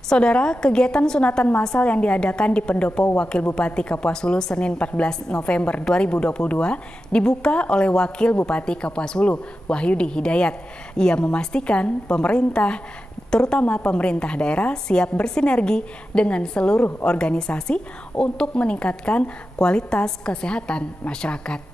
Saudara, kegiatan sunatan massal yang diadakan di Pendopo Wakil Bupati Kapuas Hulu Senin 14 November 2022 dibuka oleh Wakil Bupati Kapuas Hulu, Wahyudi Hidayat. Ia memastikan pemerintah, terutama pemerintah daerah, siap bersinergi dengan seluruh organisasi untuk meningkatkan kualitas kesehatan masyarakat.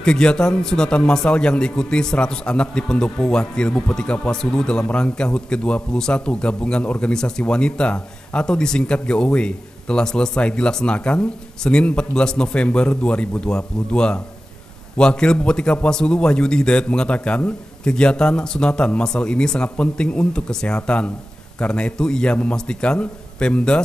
Kegiatan sunatan massal yang diikuti 100 anak di pendopo Wakil Bupati Kapuas Hulu dalam rangka HUT ke-21 Gabungan Organisasi Wanita atau disingkat GOW telah selesai dilaksanakan Senin 14 November 2022. Wakil Bupati Kapuas Hulu Wahyudi Hidayat mengatakan kegiatan sunatan massal ini sangat penting untuk kesehatan. Karena itu ia memastikan Pemda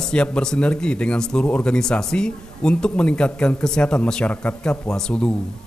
siap bersinergi dengan seluruh organisasi untuk meningkatkan kesehatan masyarakat Kapuas Hulu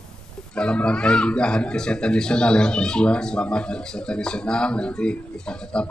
dalam rangkaian juga Hari Kesehatan Nasional ya Pak Siwa. Selamat Hari Kesehatan Nasional. Nanti kita tetap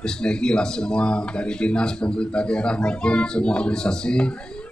bersinergi lah semua dari dinas pemerintah daerah maupun semua organisasi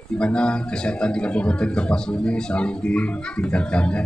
di mana kesehatan di Kabupaten Kapuas ini selalu ditingkatkannya.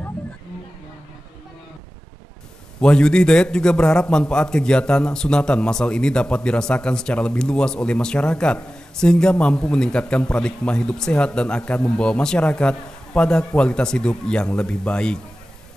Wahyudi Hidayat juga berharap manfaat kegiatan sunatan masal ini dapat dirasakan secara lebih luas oleh masyarakat sehingga mampu meningkatkan paradigma hidup sehat dan akan membawa masyarakat pada kualitas hidup yang lebih baik.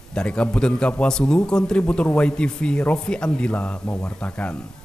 Dari Kabupaten Kapuas Hulu, kontributor YTV Rofi Andila mewartakan.